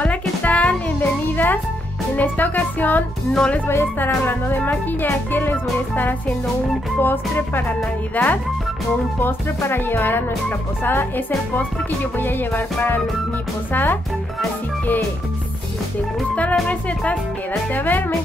Hola, ¿qué tal? Bienvenidas. En esta ocasión no les voy a estar hablando de maquillaje, les voy a estar haciendo un postre para Navidad o un postre para llevar a nuestra posada. Es el postre que yo voy a llevar para mi posada, así que si te gustan las recetas, quédate a verme.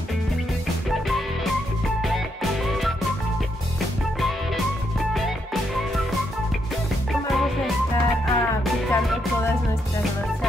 Vamos a estar ah, picando todas nuestras manzanas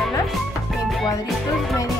cuadritos medianitos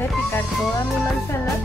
de picar toda mi manzana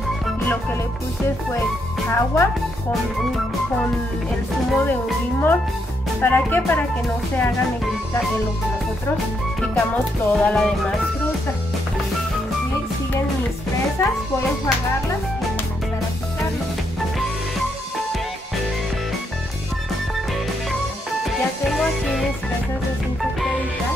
y lo que le puse fue agua con, un- con el zumo de un limón. ¿Para qué? Para que no se haga negrita en lo que nosotros picamos toda la demás fruta. Y siguen mis fresas, voy a enjuagarlas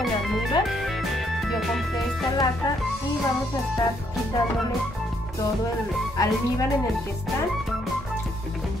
en almíbar. Yo compré esta lata y vamos a estar quitándole todo el almíbar en el que están.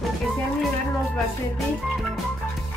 Porque ese almíbar nos va a servir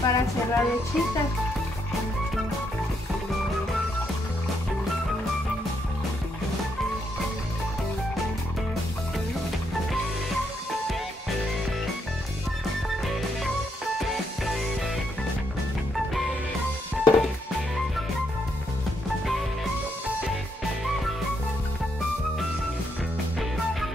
para hacer la lechita.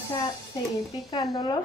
Vamos a seguir picándolos.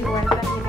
Igual también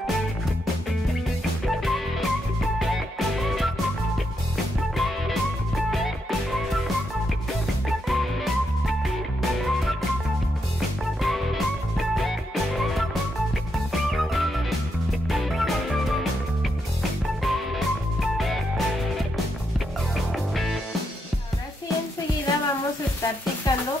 picando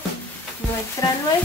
nuestra nuez.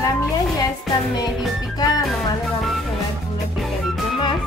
La mía ya está medio picada, nomás le vamos a dar una picadita más.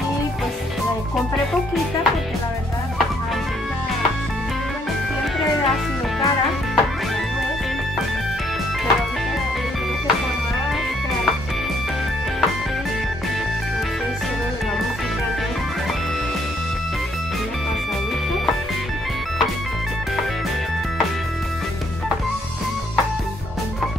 Y pues compré poquita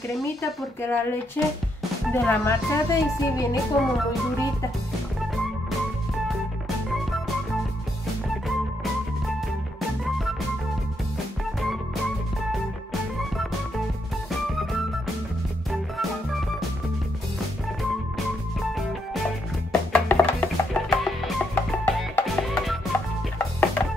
cremita porque la leche de la marca Daisy viene como muy durita.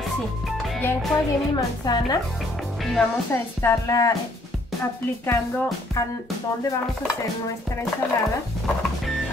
Ahora sí, ya enjuagué mi manzana y vamos a estarla aplicando a donde vamos a hacer nuestra ensalada,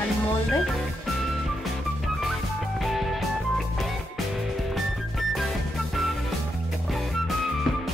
al molde.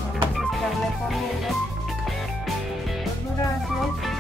Vamos a estarle poniendo los duraznos.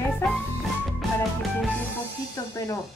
Para que piense un poquito, pero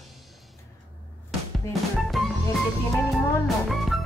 del que tiene limón no.